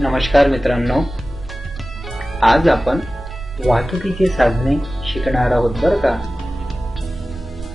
नमस्कार मित्रांनो. आज आपण वाहतुकीची साधने शिकणार आहोत बरं का?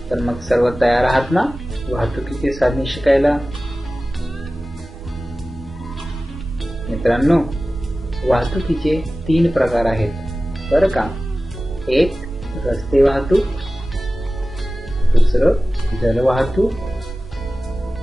तर मग सर्व तयार आहात ना? वाहतुकीची साधने शिकायला? मित्रांनो वाहतुकीचे तीन प्रकार आहेत. बरं का? एक रस्ते वाहतूक. दुसरं जलवाहतूक.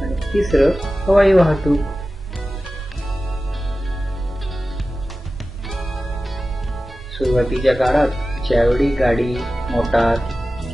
आणि तिसरं हवाई वाहतूक. सुरुवातीच्या काळात ज्यावेळी गाडी मोटार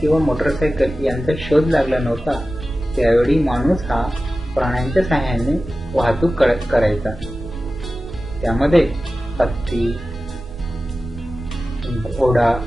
किंवा मोटरसायकल यांचा शोध लागला नव्हता त्यावेळी माणूस हा प्राण्यांच्या सहाय्याने वाहतूक करायचा. त्यामध्ये हत्ती घोडा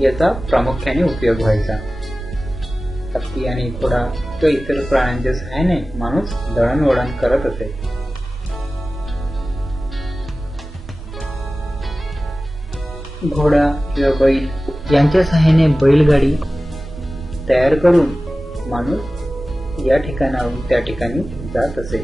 याचा प्रामुख्याने उपयोग व्हायचा. हत्ती आणि घोडा तो इतर प्राण्यांच्या सहाय्याने माणूस दळणवळण करत असे. घोडा किंवा बैल यांच्या सहाय्याने बैलगाडी तयार करून माणूस या ठिकाणाहून त्या ठिकाणी जात असे.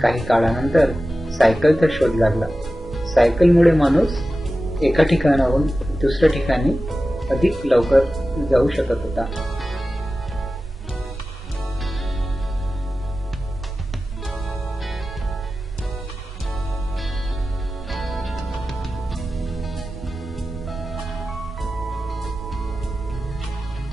काही काळानंतर सायकलचा शोध लागला. सायकलमुळे माणूस एका ठिकाणाहून दुसऱ्या ठिकाणी अधिक लवकर जाऊ शकत होता.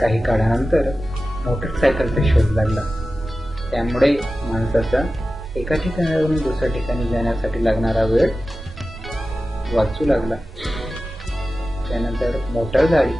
काही काळानंतर मोटरसायकलचा शोध लागला. त्यामुळे माणसाचा एका ठिकाणावरून दुसऱ्या ठिकाणी जाण्यासाठी लागणारा वेळ वाचू लागला. त्यानंतर मोटर गाडी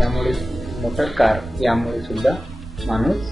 यामुळे मोटर कार यामुळे सुद्धा माणूस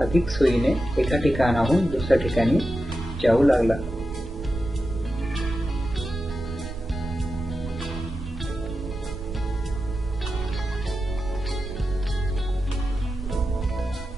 अधिक सोयीने एका ठिकाणाहून दुसऱ्या ठिकाणी जाऊ लागला.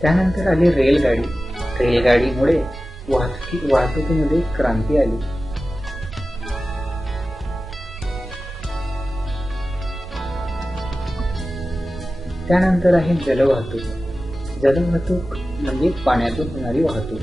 त्यानंतर आली रेलगाडी. रेलगाडीमुळे वाहतुकी वाहतुकीमध्ये क्रांती आली. त्यानंतर आहे जलवाहतूक. जलवाहतूक म्हणजे पाण्यातून होणारी वाहतूक.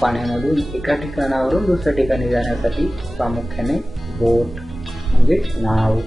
पाण्यामधून एका ठिकाणावरून दुसऱ्या ठिकाणी जाण्यासाठी प्रामुख्याने बोट म्हणजे नाव.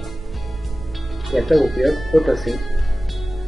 याचा उपयोग होत असेल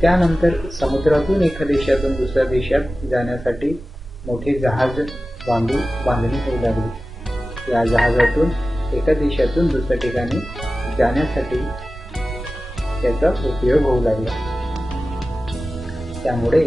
त्यानंतर समुद्रातून एका देशातून दुसऱ्या देशात जाण्यासाठी मोठे जहाज बांधून बांधणी होऊ लागली. या जहाजातून एका देशातून दुसऱ्या ठिकाणी जाण्यासाठी त्याचा उपयोग होऊ लागला. त्यामुळे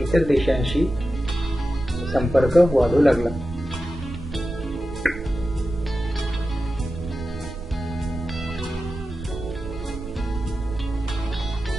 इतर देशांशी संपर्क वाढू लागला.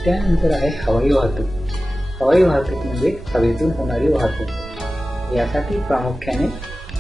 त्यानंतर आहे हवाई वाहतूक. हवाई वाहतूक म्हणजे हवेतून होणारी वाहतूक. यासाठी प्रामुख्याने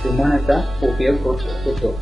विमानाचा उपयोग होत होतो.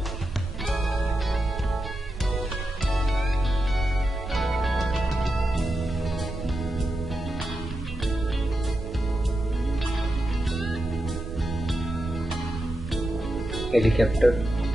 हेलिकॉप्टर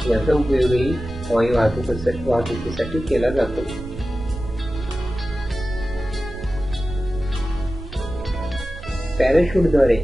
याचा उपयोगही हवाई वाहतूक वाहतुकीसाठी केला जातो. पॅराशूटद्वारे.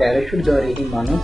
पॅराशूटद्वारे ही माणूस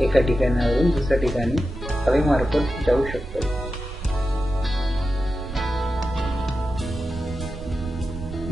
एका ठिकाणावरून दुसऱ्या ठिकाणी हवेमार्फत जाऊ शकतो.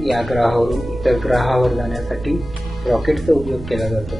या ग्रहावरून इतर ग्रहावर जाण्यासाठी रॉकेटचा उपयोग केला जातो.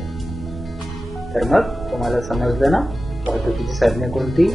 तर मग तुम्हाला समजलं ना? वाहतुकीची साधने कोणती?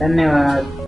धन्यवाद.